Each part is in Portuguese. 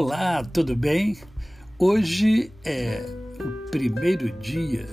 Olá, tudo bem? Hoje é o primeiro dia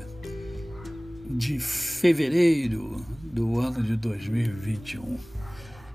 de fevereiro do ano de 2021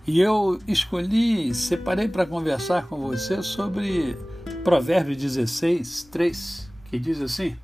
e eu escolhi, separei para conversar com você sobre Provérbios 16, 3, que diz assim: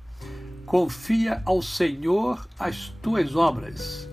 Confia ao Senhor as tuas obras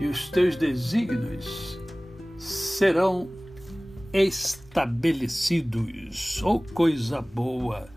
e os teus desígnios serão estabelecidos. Oh, coisa boa!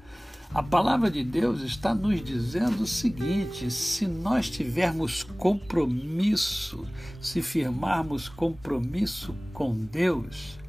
A palavra de Deus está nos dizendo o seguinte: se nós tivermos compromisso, se firmarmos compromisso com Deus,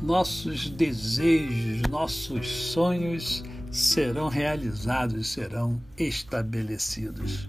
nossos desejos, nossos sonhos serão realizados, serão estabelecidos.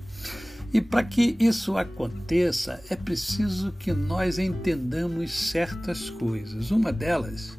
E para que isso aconteça, é preciso que nós entendamos certas coisas. Uma delas,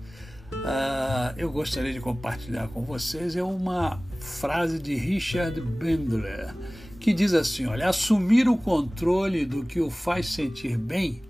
uh, eu gostaria de compartilhar com vocês, é uma frase de Richard Bandler, que diz assim: olha, assumir o controle do que o faz sentir bem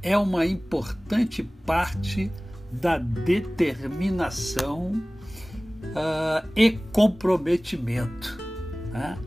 é uma importante parte da determinação uh, e comprometimento. Né?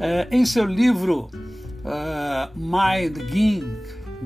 É, em seu livro uh, Mind Game,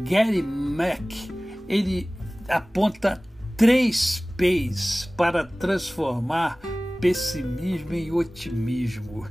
Gary Mack, ele aponta três P's para transformar pessimismo em otimismo.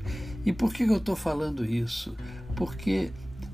E por que eu estou falando isso? Porque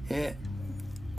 é,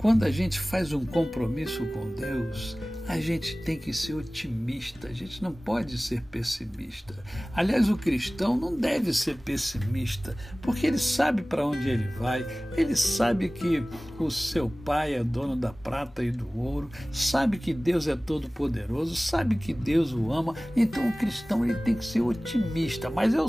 quando a gente faz um compromisso com Deus, a gente tem que ser otimista, a gente não pode ser pessimista. Aliás, o cristão não deve ser pessimista, porque ele sabe para onde ele vai, ele sabe que o seu pai é dono da prata e do ouro, sabe que Deus é todo-poderoso, sabe que Deus o ama, então o cristão ele tem que ser otimista. Mas eu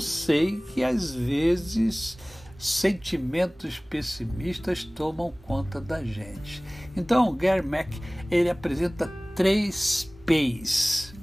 sei que às vezes sentimentos pessimistas tomam conta da gente. Então, Gary Mack ele apresenta três P's.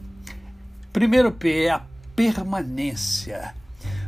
Primeiro P é a permanência.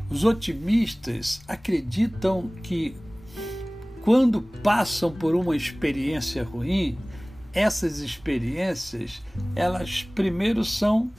Os otimistas acreditam que quando passam por uma experiência ruim, essas experiências, elas primeiro são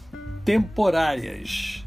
temporárias,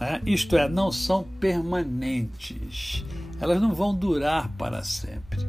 né? isto é, não são permanentes. Elas não vão durar para sempre.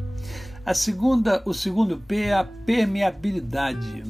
A segunda, o segundo P é a permeabilidade.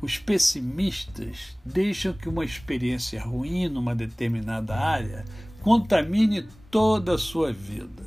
Os pessimistas deixam que uma experiência ruim numa determinada área contamine toda a sua vida.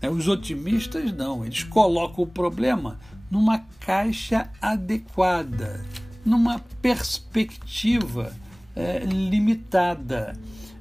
É, os otimistas não, eles colocam o problema numa caixa adequada, numa perspectiva é, limitada.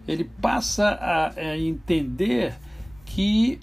Ele passa a, a entender que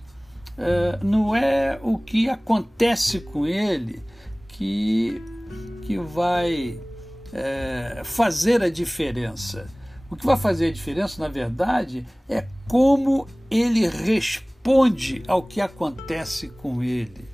é, não é o que acontece com ele que que vai é, fazer a diferença. O que vai fazer a diferença, na verdade, é como ele responde ao que acontece com ele.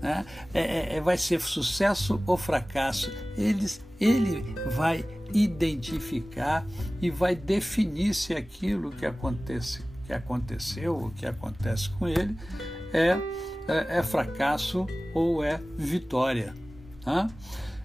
Né? É, é, é vai ser sucesso ou fracasso. Ele, ele vai identificar e vai definir se aquilo que, acontece, que aconteceu ou que acontece com ele é, é, é fracasso ou é vitória. Tá?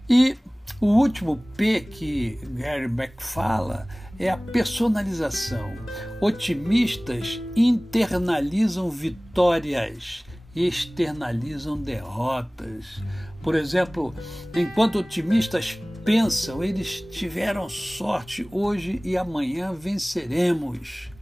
E o último P que Gary Beck fala é a personalização. Otimistas internalizam vitórias e externalizam derrotas. Por exemplo, enquanto otimistas pensam, eles tiveram sorte, hoje e amanhã venceremos.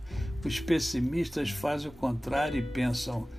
Os pessimistas fazem o contrário e pensam,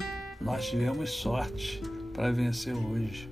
nós tivemos sorte para vencer hoje.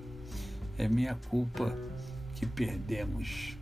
É minha culpa que perdemos.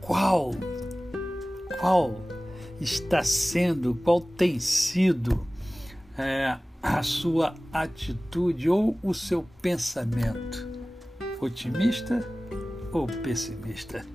Qual, qual está sendo, qual tem sido é, a sua atitude ou o seu pensamento? Otimista ou pessimista?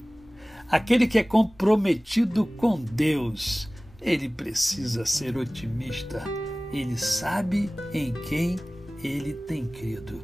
Aquele que é comprometido com Deus, ele precisa ser otimista. Ele sabe em quem ele tem crido.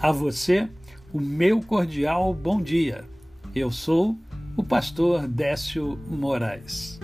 A você, o meu cordial bom dia. Eu sou o pastor Décio Moraes.